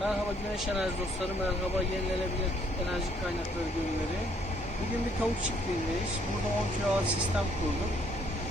Merhaba Güneş Enerji dostları, merhaba yenilenebilir enerji kaynakları gönülleri. Bugün bir tavuk çiftliğindeyiz. Burada 10 kW sistem kurduk.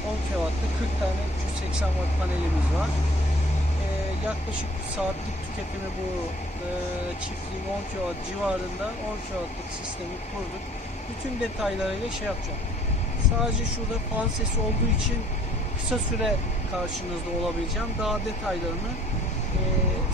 10 kW'da 40 tane 380 watt panelimiz var. Ee, yaklaşık saatlik tüketimi bu e, çiftliğin 10 kW civarında 10 kW'lık sistemi kurduk. Bütün detaylarıyla şey yapacağım. Sadece şurada fan sesi olduğu için kısa süre karşınızda olabileceğim. Daha detaylarını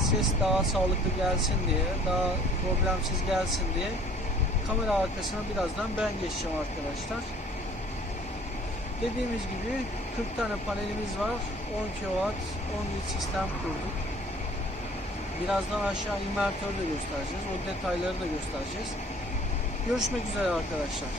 ses daha sağlıklı gelsin diye, daha problemsiz gelsin diye kamera arkasına birazdan ben geçeceğim arkadaşlar. Dediğimiz gibi 40 tane panelimiz var. 10 kW, 10 lit sistem kurduk. Birazdan aşağı invertörü de göstereceğiz. O detayları da göstereceğiz. Görüşmek üzere arkadaşlar.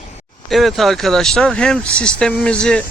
Evet arkadaşlar hem sistemimizi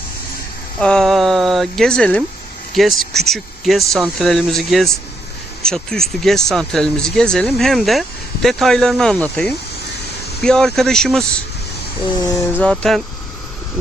aa, gezelim. Gez küçük gez santralimizi gez çatı üstü gez santralimizi gezelim hem de detaylarını anlatayım. Bir arkadaşımız e, zaten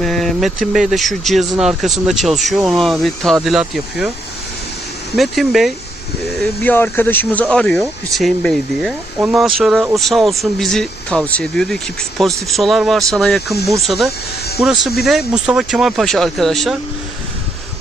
e, Metin Bey de şu cihazın arkasında çalışıyor. Ona bir tadilat yapıyor. Metin Bey e, bir arkadaşımızı arıyor Hüseyin Bey diye. Ondan sonra o sağ olsun bizi tavsiye ediyor. Diyor ki pozitif solar var sana yakın Bursa'da. Burası bir de Mustafa Kemal Paşa arkadaşlar.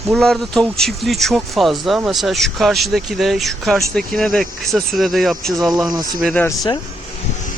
Buralarda tavuk çiftliği çok fazla. Mesela şu karşıdaki de şu karşıdakine de kısa sürede yapacağız Allah nasip ederse.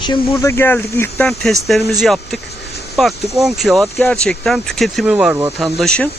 Şimdi burada geldik. İlkten testlerimizi yaptık. Baktık 10 kW gerçekten tüketimi var vatandaşın.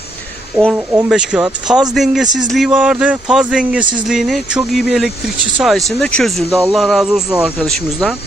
10-15 kW. Faz dengesizliği vardı. Faz dengesizliğini çok iyi bir elektrikçi sayesinde çözüldü. Allah razı olsun o arkadaşımızdan.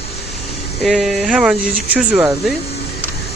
Ee, hemencecik çözüverdi.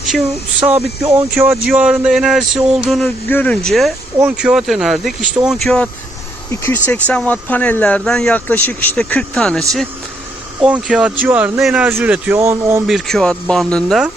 Şimdi sabit bir 10 kW civarında enerjisi olduğunu görünce 10 kW önerdik. İşte 10 kW 280 watt panellerden yaklaşık işte 40 tanesi 10 kW civarında enerji üretiyor. 10-11 kW bandında.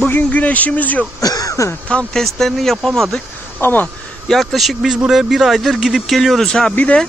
Bugün güneşimiz yok. Tam testlerini yapamadık ama yaklaşık biz buraya bir aydır gidip geliyoruz. Ha bir de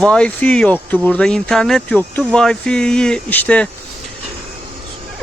Wi-Fi yoktu burada. internet yoktu. Wi-Fi'yi işte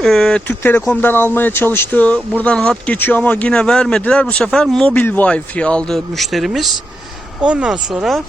e, Türk Telekom'dan almaya çalıştı. Buradan hat geçiyor ama yine vermediler. Bu sefer mobil Wi-Fi aldı müşterimiz. Ondan sonra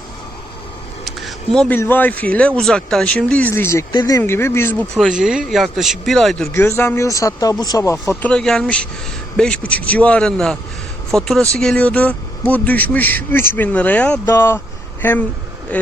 mobil Wi-Fi ile uzaktan şimdi izleyecek. Dediğim gibi biz bu projeyi yaklaşık bir aydır gözlemliyoruz. Hatta bu sabah fatura gelmiş. 5,5 civarında faturası geliyordu. Bu düşmüş 3000 liraya. Daha hem e,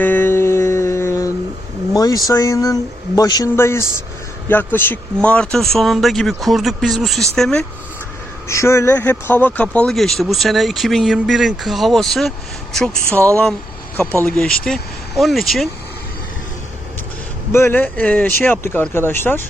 Mayıs ayının başındayız. Yaklaşık Mart'ın sonunda gibi kurduk biz bu sistemi. Şöyle hep hava kapalı geçti. Bu sene 2021'in havası çok sağlam kapalı geçti. Onun için böyle e, şey yaptık arkadaşlar.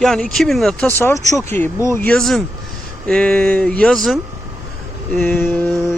Yani 2000 lira tasarruf çok iyi. Bu yazın e, yazın e,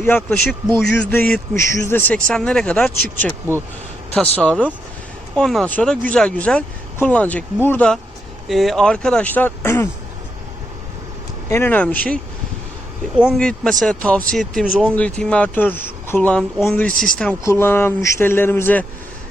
yaklaşık bu %70 %80'lere kadar çıkacak bu tasarruf. Ondan sonra güzel güzel kullanacak. Burada e, arkadaşlar en önemli şey 10 grid mesela tavsiye ettiğimiz 10 grid invertör kullan 10 grid sistem kullanan müşterilerimize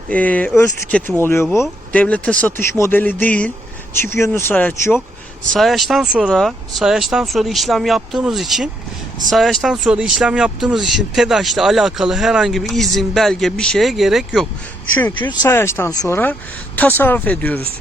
e, öz tüketim oluyor bu. Devlete satış modeli değil. Çift yönlü sayaç yok. Sayaçtan sonra sayaçtan sonra işlem yaptığımız için sayaçtan sonra işlem yaptığımız için TEDAŞ'la alakalı herhangi bir izin, belge bir şeye gerek yok. Çünkü sayaçtan sonra tasarruf ediyoruz.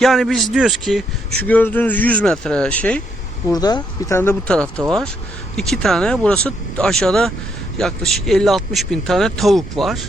Yani biz diyoruz ki şu gördüğünüz 100 metre şey burada bir tane de bu tarafta var. İki tane burası aşağıda yaklaşık 50-60 bin tane tavuk var.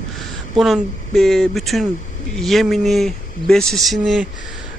Bunun e, bütün yemini, besisini,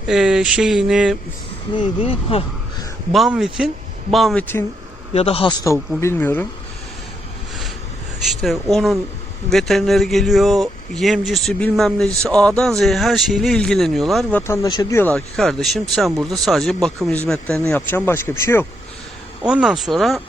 e, şeyini neydi? Heh, Banvit'in Banvit'in ya da has tavuk mu bilmiyorum. İşte onun veterineri geliyor, yemcisi bilmem necisi A'dan Z'ye her şeyle ilgileniyorlar. Vatandaşa diyorlar ki kardeşim sen burada sadece bakım hizmetlerini yapacaksın başka bir şey yok. Ondan sonra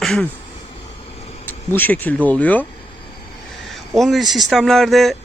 bu şekilde oluyor. On sistemlerde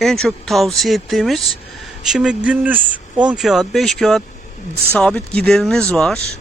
en çok tavsiye ettiğimiz şimdi gündüz 10 kW 5 kW sabit gideriniz var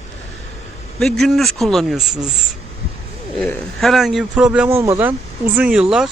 ve gündüz kullanıyorsunuz. Ee, herhangi bir problem olmadan uzun yıllar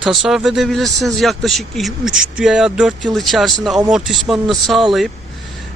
tasarruf edebilirsiniz. Yaklaşık 3 veya 4 yıl içerisinde amortismanını sağlayıp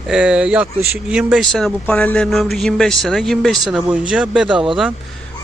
e, yaklaşık 25 sene bu panellerin ömrü 25 sene 25 sene boyunca bedavadan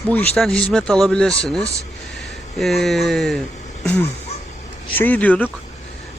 bu işten hizmet alabilirsiniz. Ee, şeyi diyorduk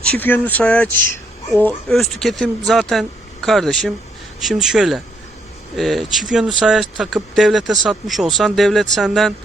çift yönlü sayaç o öz tüketim zaten kardeşim şimdi şöyle e, çift yönlü sayaç takıp devlete satmış olsan devlet senden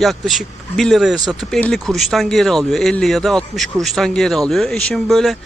yaklaşık 1 liraya satıp 50 kuruştan geri alıyor. 50 ya da 60 kuruştan geri alıyor. E şimdi böyle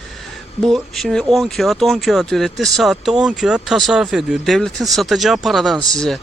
bu şimdi 10 kağıt 10 kağıt üretti. Saatte 10 kağıt tasarruf ediyor. Devletin satacağı paradan size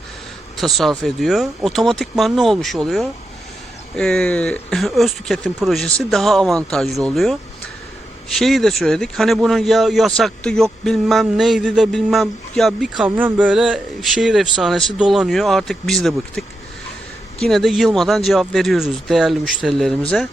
tasarruf ediyor. Otomatikman ne olmuş oluyor? Ee, öz tüketim projesi daha avantajlı oluyor. Şeyi de söyledik. Hani bunun ya yasaktı yok bilmem neydi de bilmem ya bir kamyon böyle şehir efsanesi dolanıyor. Artık biz de bıktık. Yine de yılmadan cevap veriyoruz değerli müşterilerimize.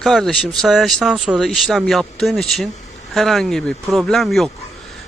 Kardeşim sayaçtan sonra işlem yaptığın için herhangi bir problem yok.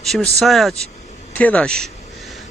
Şimdi sayaç, TEDAŞ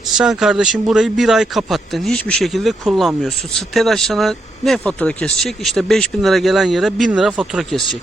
sen kardeşim burayı bir ay kapattın. Hiçbir şekilde kullanmıyorsun. TEDAŞ sana ne fatura kesecek? İşte 5000 lira gelen yere 1000 lira fatura kesecek.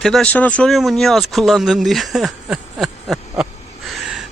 TEDAŞ sana soruyor mu niye az kullandın diye.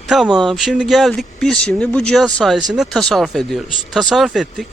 tamam şimdi geldik biz şimdi bu cihaz sayesinde tasarruf ediyoruz. Tasarruf ettik.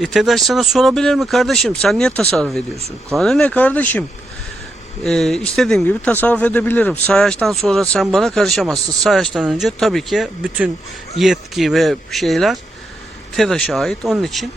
E TEDAŞ sana sorabilir mi kardeşim sen niye tasarruf ediyorsun? Konu ne kardeşim? E, istediğim gibi tasarruf edebilirim. Sayaçtan sonra sen bana karışamazsın. Sayaçtan önce tabii ki bütün yetki ve şeyler TEDAŞ'a ait. Onun için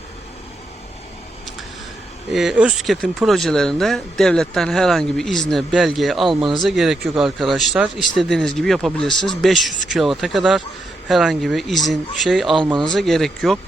e, öz tüketim projelerinde devletten herhangi bir izne, belgeye almanıza gerek yok arkadaşlar. İstediğiniz gibi yapabilirsiniz. 500 kW'a kadar herhangi bir izin şey almanıza gerek yok.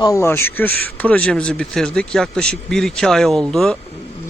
Allah'a şükür projemizi bitirdik. Yaklaşık 1-2 ay oldu.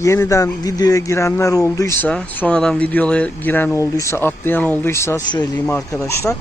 Yeniden videoya girenler olduysa, sonradan videoya giren olduysa, atlayan olduysa söyleyeyim arkadaşlar.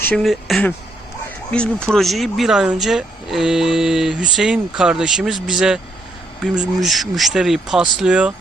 Şimdi biz bu projeyi bir ay önce e, Hüseyin kardeşimiz bize bir müş- müşteriyi paslıyor.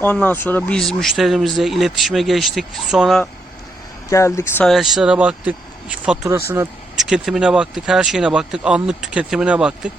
Ondan sonra biz müşterimizle iletişime geçtik. Sonra geldik sayaçlara baktık. Faturasına, tüketimine baktık. Her şeyine baktık. Anlık tüketimine baktık.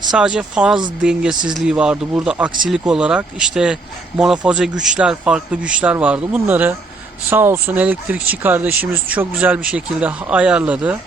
Sadece faz dengesizliği vardı burada aksilik olarak. işte monofaze güçler, farklı güçler vardı. Bunları sağ olsun elektrikçi kardeşimiz çok güzel bir şekilde ayarladı.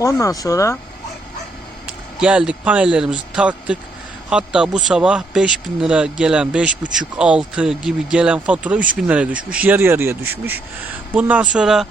Ondan sonra geldik panellerimizi taktık. Hatta bu sabah 5000 lira gelen 5,5 6 gibi gelen fatura 3000 liraya düşmüş. Yarı yarıya düşmüş. Bundan sonra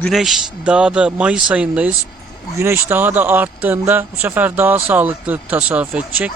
güneş daha da Mayıs ayındayız. Güneş daha da arttığında bu sefer daha sağlıklı tasarruf edecek.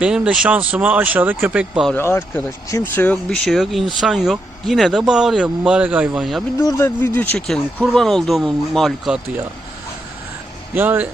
Benim de şansıma aşağıda köpek bağırıyor. Arkadaş kimse yok bir şey yok insan yok. Yine de bağırıyor mübarek hayvan ya. Bir dur da video çekelim. Kurban olduğumun mahlukatı ya. Ya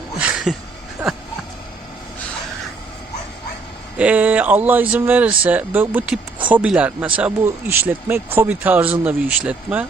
Ee, Allah izin verirse bu, bu tip kobiler mesela bu işletme kobi tarzında bir işletme.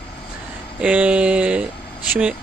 Ee, şimdi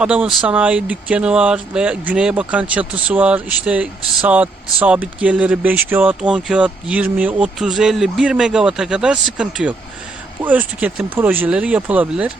adamın sanayi dükkanı var veya güneye bakan çatısı var. İşte saat sabit geliri 5 kW, 10 kW, 20, 30, 50, 1 megawatt'a kadar sıkıntı yok. Bu öz tüketim projeleri yapılabilir.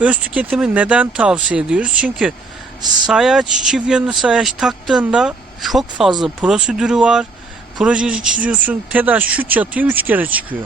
Öz tüketimi neden tavsiye ediyoruz? Çünkü sayaç, çift yönlü sayaç taktığında çok fazla prosedürü var. Projeyi çiziyorsun. TEDAŞ şu çatıya 3 kere çıkıyor.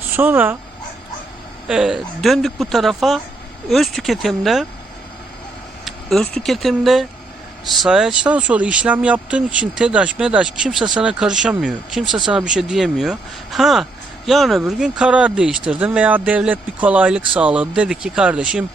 Sonra e, döndük bu tarafa öz tüketimde öz tüketimde sayaçtan sonra işlem yaptığın için TEDAŞ, MEDAŞ kimse sana karışamıyor. Kimse sana bir şey diyemiyor. Ha yarın öbür gün karar değiştirdin veya devlet bir kolaylık sağladı. Dedi ki kardeşim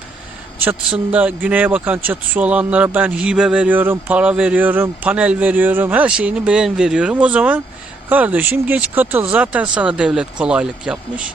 çatısında güneye bakan çatısı olanlara ben hibe veriyorum, para veriyorum, panel veriyorum, her şeyini ben veriyorum. O zaman kardeşim geç katıl. Zaten sana devlet kolaylık yapmış.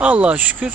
Allah'a şükür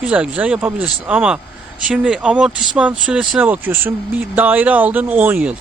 güzel güzel yapabilirsin. Ama şimdi amortisman süresine bakıyorsun. Bir daire aldın 10 yıl.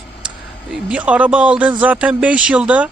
Bir araba aldın zaten 5 yılda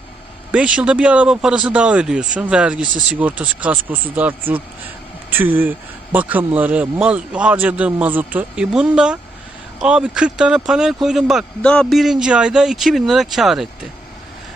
5 yılda bir araba parası daha ödüyorsun. Vergisi, sigortası, kaskosu, dart, zurt, tüyü, bakımları, maz, harcadığın mazotu. E bunda abi 40 tane panel koydum bak daha birinci ayda 2000 lira kar etti.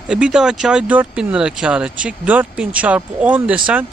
E bir dahaki ay 4000 lira kar edecek. 4000 çarpı 10 desen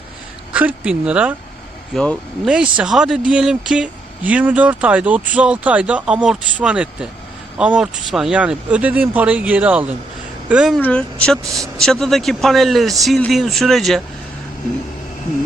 40 bin lira. Ya neyse hadi diyelim ki 24 ayda 36 ayda amortisman etti. Amortisman yani ödediğin parayı geri aldın. Ömrü çat, çatıdaki panelleri sildiğin sürece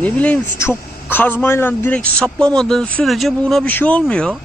ne bileyim çok kazmayla direkt saplamadığın sürece buna bir şey olmuyor.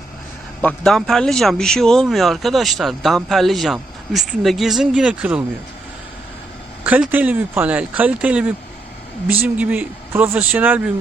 Bak damperli cam bir şey olmuyor arkadaşlar. Damperli cam. Üstünde gezin yine kırılmıyor. Kaliteli bir panel, kaliteli bir bizim gibi profesyonel bir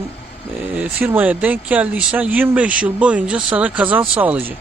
e, firmaya denk geldiysen 25 yıl boyunca sana kazanç sağlayacak.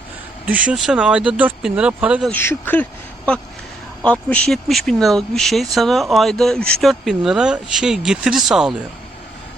Düşünsene ayda 4000 lira para şu 40 bak 60-70 bin liralık bir şey sana ayda 3-4 bin lira şey getiri sağlıyor.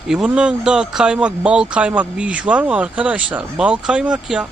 E bundan daha kaymak, bal kaymak bir iş var mı arkadaşlar? Bal kaymak ya.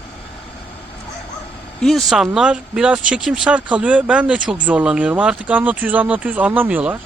İnsanlar biraz çekimser kalıyor. Ben de çok zorlanıyorum. Artık anlatıyoruz anlatıyoruz anlamıyorlar.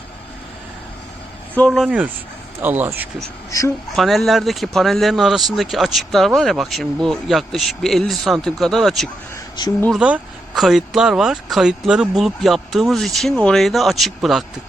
Zorlanıyoruz. Allah'a şükür. Şu panellerdeki panellerin arasındaki açıklar var ya bak şimdi bu yaklaşık bir 50 santim kadar açık. Şimdi burada kayıtlar var. Kayıtları bulup yaptığımız için orayı da açık bıraktık.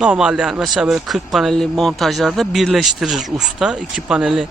Normalde yani mesela böyle 40 panelli montajlarda birleştirir usta. iki paneli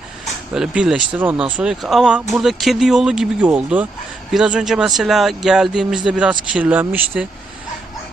böyle birleştirir ondan sonra ama burada kedi yolu gibi oldu. Biraz önce mesela geldiğimizde biraz kirlenmişti.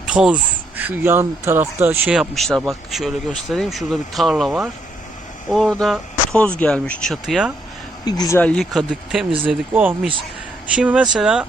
Toz şu yan tarafta şey yapmışlar bak şöyle göstereyim. Şurada bir tarla var. Orada toz gelmiş çatıya. Bir güzel yıkadık, temizledik. Oh mis. Şimdi mesela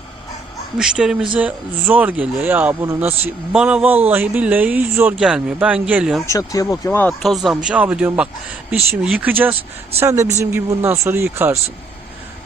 müşterimize zor geliyor. Ya bunu nasıl bana vallahi billahi hiç zor gelmiyor. Ben geliyorum çatıya bakıyorum. Aa tozlanmış. Abi diyorum bak biz şimdi yıkacağız. Sen de bizim gibi bundan sonra yıkarsın.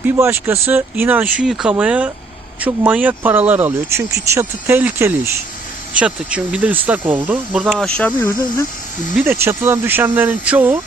Bir başkası inan şu yıkamaya çok manyak paralar alıyor. Çünkü çatı tehlikeli iş. Çatı çünkü bir de ıslak oldu. Buradan aşağı bir yürüdüm. Bir de çatıdan düşenlerin çoğu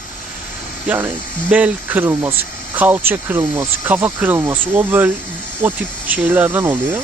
yani bel kırılması, kalça kırılması, kafa kırılması o böyle o tip şeylerden oluyor.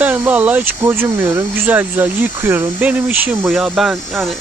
Ben vallahi hiç gocunmuyorum. Güzel güzel yıkıyorum. Benim işim bu ya. Ben yani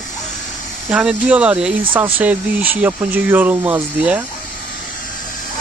yani diyorlar ya insan sevdiği işi yapınca yorulmaz diye.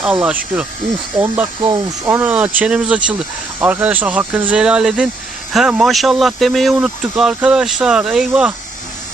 Allah şükür. Uf 10 dakika olmuş. Ana çenemiz açıldı. Arkadaşlar hakkınızı helal edin. He maşallah demeyi unuttuk arkadaşlar. Eyvah.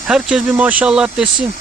Herkes bir maşallah desin.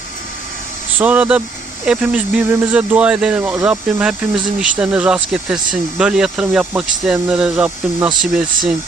Sonra da hepimiz birbirimize dua edelim. Rabbim hepimizin işlerini rast getirsin. Böyle yatırım yapmak isteyenlere Rabbim nasip etsin.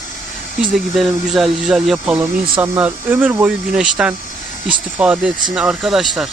Biz de gidelim güzel güzel yapalım. İnsanlar ömür boyu güneşten istifade etsin arkadaşlar.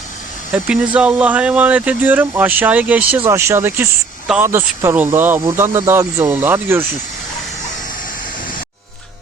Hepinizi Allah'a emanet ediyorum. Aşağıya geçeceğiz. Aşağıdaki daha da süper oldu. Ha. Buradan da daha güzel oldu. Hadi görüşürüz.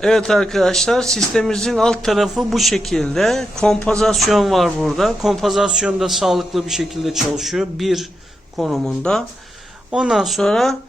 Evet arkadaşlar sistemimizin alt tarafı bu şekilde. Kompozasyon var burada. Kompozasyon da sağlıklı bir şekilde çalışıyor. Bir konumunda. Ondan sonra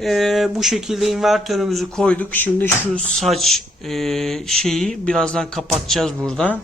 e, bu şekilde invertörümüzü koyduk. Şimdi şu saç e, şeyi birazdan kapatacağız buradan.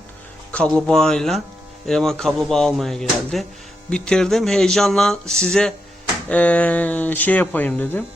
Kablo bağıyla. Eleman kablo bağ almaya geldi. Bitirdim. Heyecanla size e, şey yapayım dedim.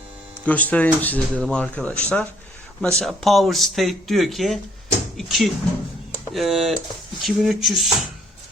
Göstereyim size dedim arkadaşlar. Mesela Power State diyor ki 2 e, 2300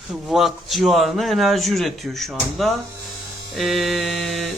watt civarında enerji üretiyor şu anda. E,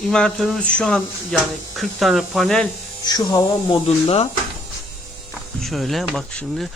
invertörümüz şu an yani 40 tane panel şu hava modunda. Şöyle bak şimdi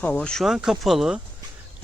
hava şu an kapalı.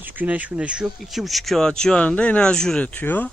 Hiç güneş güneş yok. 2.5 kW civarında enerji üretiyor.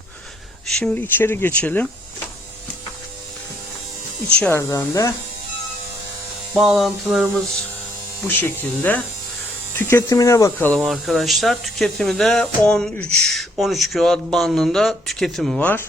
Şimdi içeri geçelim. İçeriden de bağlantılarımız bu şekilde. Tüketimine bakalım arkadaşlar. Tüketimi de 13 13 kW bandında tüketimi var.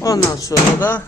Ondan sonra da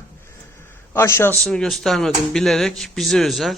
aşağısını göstermedim bilerek bize özel.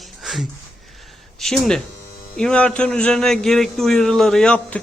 Şimdi invertörün üzerine gerekli uyarıları yaptık.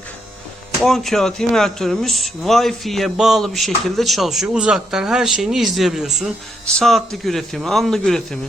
10 kW invertörümüz Wi-Fi'ye bağlı bir şekilde çalışıyor. Uzaktan her şeyini izleyebiliyorsunuz. Saatlik üretimi, anlık üretimi.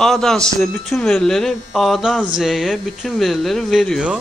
A'dan size bütün verileri A'dan Z'ye bütün verileri veriyor.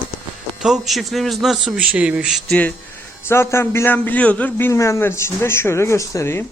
Tavuk çiftliğimiz nasıl bir şeymişti? Zaten bilen biliyordur. Bilmeyenler için de şöyle göstereyim.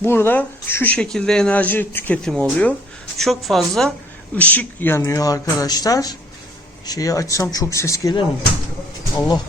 Burada şu şekilde enerji tüketimi oluyor. Çok fazla ışık yanıyor arkadaşlar. Şeyi açsam çok ses gelir mi? Allah.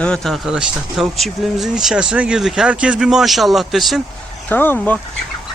Evet arkadaşlar tavuk çiftliğimizin içerisine girdik. Herkes bir maşallah desin. Tamam mı? Bak.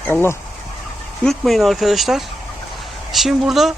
Allah. Yutmayın arkadaşlar. Şimdi burada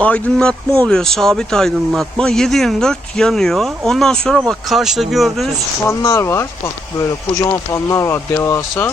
aydınlatma oluyor. Sabit aydınlatma. 7/24 yanıyor. Ondan sonra bak karşıda gördüğünüz fanlar var. Bak böyle kocaman fanlar var devasa.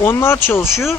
Onlar çalışıyor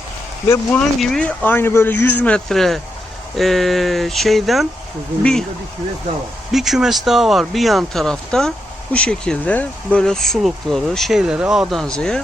ve bunun gibi aynı böyle 100 metre eee, şeyden bir bir kümes daha var. bir kümes daha var bir yan tarafta. Bu şekilde böyle sulukları, şeyleri A'dan Z'ye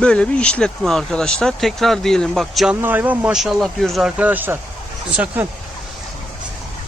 böyle bir işletme arkadaşlar. Tekrar diyelim bak canlı hayvan maşallah diyoruz arkadaşlar. Sakın.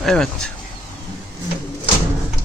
Evet.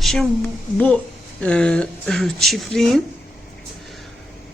Şimdi bu, e, çiftliğin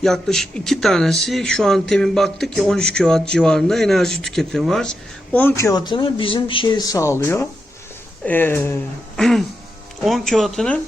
yaklaşık iki tanesi şu an temin baktık ya 13 kW civarında enerji tüketimi var. 10 kW'ını bizim şey sağlıyor. Ee, 10 kW'ını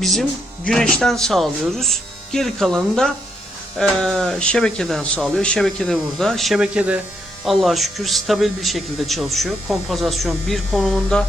bizim güneşten sağlıyoruz. Geri kalanını da eee, şebekeden sağlıyor. Şebekede burada. Şebekede Allah'a şükür stabil bir şekilde çalışıyor. Kompozasyon bir konumunda.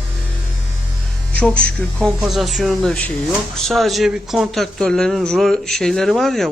Çok şükür kompozasyonunda bir şey yok. Sadece bir kontaktörlerin ro- şeyleri var ya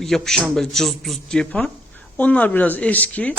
yapışan böyle cız bız yapan. Onlar biraz eski.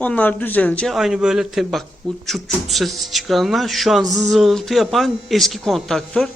Onlar düzelince aynı böyle te- bak bu çut çut sesi çıkaranlar şu an zızıltı yapan eski kontaktör.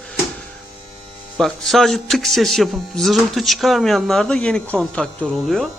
Bak sadece tık ses yapıp zırıltı çıkarmayanlar da yeni kontaktör oluyor.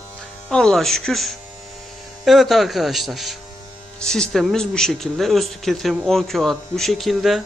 Allah'a şükür. Evet arkadaşlar. Sistemimiz bu şekilde. Öz tüketim 10 kW bu şekilde.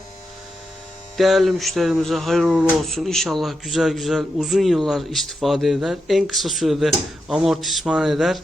Değerli müşterimize hayırlı olsun. İnşallah güzel güzel uzun yıllar istifade eder. En kısa sürede amortisman eder.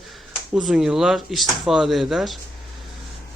Uzun yıllar istifade eder.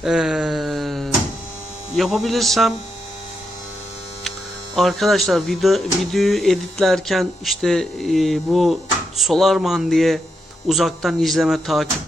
Ee, yapabilirsem Arkadaşlar video, videoyu editlerken işte e, bu Solarman diye uzaktan izleme takip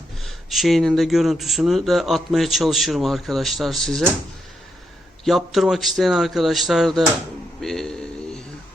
şeyinin de görüntüsünü de atmaya çalışırım arkadaşlar size. Yaptırmak isteyen arkadaşlar da e,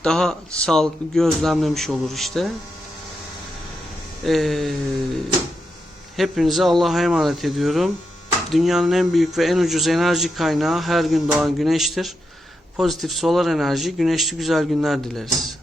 daha sağlıklı gözlemlemiş olur işte. E, hepinize Allah'a emanet ediyorum. Dünyanın en büyük ve en ucuz enerji kaynağı her gün doğan güneştir. Pozitif solar enerji, güneşli güzel günler dileriz.